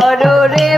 করো রে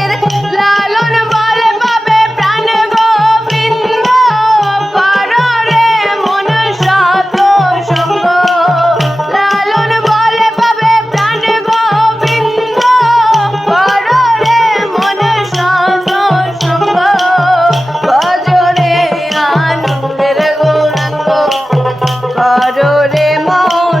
রে মন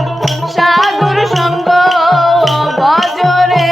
সাগর সঙ্গ বজরে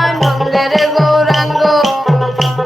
আনন্দের গৌরাঙ্গ।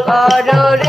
কররে